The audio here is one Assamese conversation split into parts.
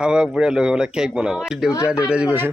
কেক বনাব। দেউতা দেউতাই যি কৈছে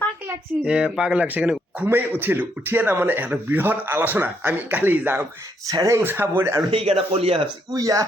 এ পাক লাগছে কাৰণে ঘুমাই উঠিলোঁ। উঠিয়ে তাৰমানে এটা বৃহৎ আলোচনা। আমি কালি যাওঁ চেৰেং চাবত আৰু সেইকাৰণে কলিয়া ভাবছি উইয়া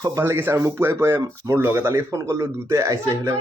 খুব ভালো লাগিছে আৰু মোক পুৱাই পুৱাই মোৰ লগ এটালৈ ফোন কৰিলোঁ দুটাই আহিছে সেইফালে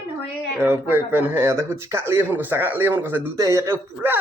পুৱাই পুৱাই নহয় এটা সুধছি কালিয়ে ফোন কৰিছা কালিয়ে ফোন কৰিছা দুটাই একে পুৰা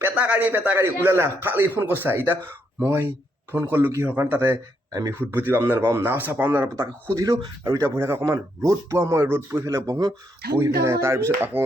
পেটা কাঢ়ি পেটা কাঢ়ি ওলালা কালি ফোন কৰিছা। এতিয়া মই ফোন কৰিলোঁ কিহৰ কাৰণে তাতে আমি ফুটবটি পাম নে নাপাম নাও চা পাম নে নাপাম তাকে সুধিলোঁ আৰু এতিয়া বঢ়িয়াকৈ অকণমান ৰ'দ পোৱা মই ৰ'দ পৰি পেলাই বহোঁ। বহি পেলাই তাৰপিছত আকৌ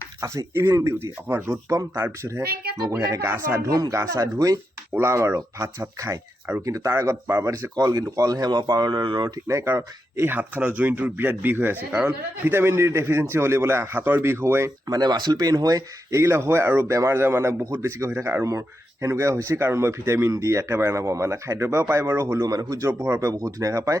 আছে ইভিনিং ডিউটি অকণমান ৰ'দ পাম তাৰপিছতহে মই বঢ়িয়াকৈ গা চা ধুম গা চা ধুই ওলাম আৰু ভাত চাত খাই। আৰু কিন্তু তাৰ আগত পাৰবা দিছে কল, কিন্তু কলহে মই পাৰোঁ নোৱাৰোঁ, ঠিক নাই। কাৰণ এই হাতখনৰ জইনটোৰ বিৰাট বিষ হৈ আছে। কাৰণ ভিটামিন ডিৰ ডেফিচিয়েঞ্চি হ'লে বোলে হাতৰ বিষ হয় মানে মাচুল পেইন হয় এইবিলাক হয় আৰু বেমাৰ আজাৰ মানে বহুত বেছিকৈ হৈ থাকে। আৰু মোৰ সেনেকুৱাই হৈছে কাৰণ মই ভিটামিন ডি একেবাৰে নাপাওঁ। মানে খাদ্যৰ পৰাও পাই বাৰু, হ'লেও মানে সূৰ্যৰ পোহৰৰ পৰা বহুত ধুনীয়াকৈ পায়।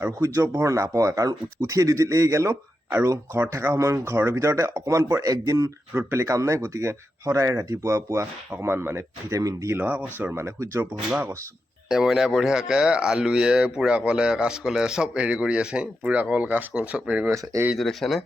আৰু সূৰ্যৰ পোহৰ নাপাওঁ কাৰণ উঠ- উঠিয়ে ডিউটিত এই গ'লোঁ আৰু ঘৰত থকা সময়ত ঘৰৰ ভিতৰতে অকণমান পৰ একদিন ৰ'দ পেলি কাম নাই গতিকে সদায় ৰাতিপুৱা পুৱা অকণমান মানে ভিটামিন ডি লোৱা কৈছোঁ আৰু মানে সূৰ্যৰ পোহৰ লোৱা কৈছোঁ এই মইনাই বঢ়িয়াকৈ আলুৱে পোৰা কলে কাঁচকলে চব হেৰি কৰি আছে পোৰা কল কাঁচকল চব হেৰি কৰি আছে। এইটো দেখিছেনে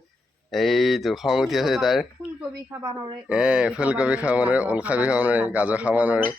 এইটো খং উঠি আছে তাইৰ। ফুলকবি খাবা এ ফুলকবি খাব নোৱাৰে ওলকবি খাব নোৱাৰে। গাজৰ খাব নোৱাৰে।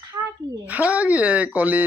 থাকিয়ে এই কলি।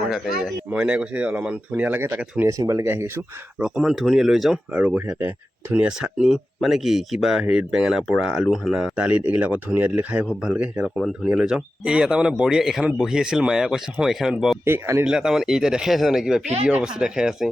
বঢ়িয়াকৈ মইনাই কৈছে অলপমান ধুনীয়া লাগে তাকে ধুনীয়া ছিঙিবলৈকে আহি গৈছোঁ। আৰু অকণমান ধুনীয়া লৈ যাওঁ আৰু বঢ়িয়াকৈ ধুনীয়া চাটনি মানে কি কিবা হেৰিত বেঙেনা পোৰা আলু সানা দালিত এইবিলাকত ধুনীয়া দিলে খাই খুব ভাল লাগে সেইকাৰণে অকণমান ধুনীয়া লৈ যাওঁ। এই এটা মানে বঢ়িয়া এইখনত বহি আছিল মায়ে কৈছে হওঁ এইখনত ব এই আনি দিলে তাৰমানে এতিয়া দেখাই আছে মানে কিবা ভিডিঅ'ৰ বস্তু দেখাই আছে।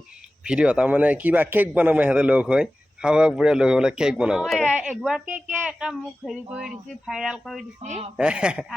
ভিডিঅ' তাৰমানে কিবা কেক বনাব সিহঁতে লগ হৈ শাহুৱেক বুঢ়ে লৈ পেলাই কেক বনাব তাকে একবাৰ কেক একা মোক হেৰি কৰি দিছি ভাইৰেল কৰি দিছি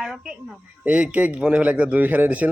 আৰু কেক নহয় এই কেক বনাই পেলাই একদম দুই খেৰে দিছিল।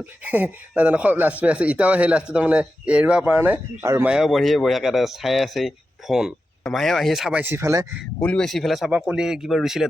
তাই জানো খুব লাজ পাই আছে। এতিয়াও সেই লাজটো তাৰমানে এৰিব পৰা নাই আৰু মায়েও বঢ়িয়ে বঢ়িয়াকৈ এটা চাই আছে ফোন। মায়েও আহি চাব আহিছে ইফালে কলিও আহিছে ইফালে চাবা কলি কিবা ৰুইছিলে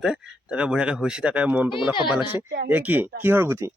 তাকে বঢ়িয়াকৈ হৈছে তাকে মনটো বোলে খুব ভাল লাগছে। এই কি? কিহৰ গুটি?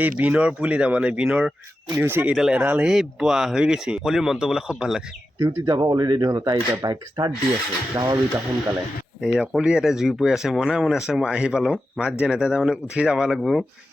এই বিনৰ পুলি তাৰমানে বিনৰ পুলি হৈছে এইডাল এডাল। এই বোৱা হৈ গৈছে। কলিৰ মনটো বোলে খুব ভাল লাগছে। ডিউটিত যাব অলৰেডি ৰেডি হ'ল। তাই এতিয়া বাইক ষ্টাৰ্ট দি আছে। যাওঁ এতিয়া সোনকালে। এইয়া কলি ইয়াতে জুই পৰি আছে মনে মনে আছে মই আহি পালোঁ। মাত যেন এটা তাৰমানে উঠি যাব লাগিব।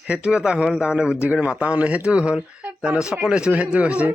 সেইটো এটা হ'ল তাৰমানে বুদ্ধি কৰি মাতাও নাই সেইটোও হ'ল। তাৰমানে চকলেটো সেইটো হৈছে।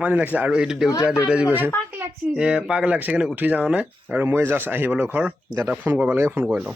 পানী লাগিছে আৰু এইটো দেউতা দেউতাই যি কৈছে পাক লাগছি এ পাক লাগছে কাৰণে উঠি যাওঁ নাই আৰু মই জাষ্ট আহি পালোঁ ঘৰ দেউতাক ফোন কৰিব লাগে ফোন কৰি লওঁ।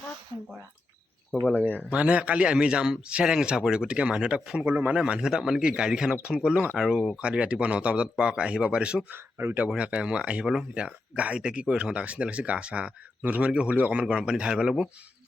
কৰিব লাগে মানে কালি আমি যাম চেৰেং চাপৰি গতিকে মানুহ এটাক ফোন কৰিলোঁ মানে মানুহ এটাক মানে কি গাড়ীখনক ফোন কৰিলোঁ আৰু কালি ৰাতিপুৱা নটা বজাত পাওক আহিব পাৰিছোঁ। আৰু এতিয়া বঢ়িয়াকৈ মই আহি পালোঁ এতিয়া গা এতিয়া কি কৰি থওঁ তাক চিন্তা লাগিছে গা চা নধুওঁ নেকি হ'লেও অকণমান গৰম পানী ঢালিব লাগিব।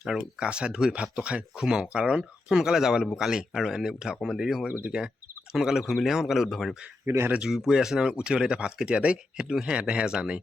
আৰু গা চা ধুই ভাতটো খাই ঘুমাওঁ কাৰণ সোনকালে যাব লাগিব কালি। আৰু এনে উঠা অকণমান দেৰি হয় গতিকে সোনকালে ঘুমিলেহে সোনকালে উঠিব পাৰিম। কিন্তু সিহঁতে জুই পৰি আছে নহয় উঠি পেলাই এতিয়া ভাত কেতিয়া দেই সেইটো সিহঁতেহে জানে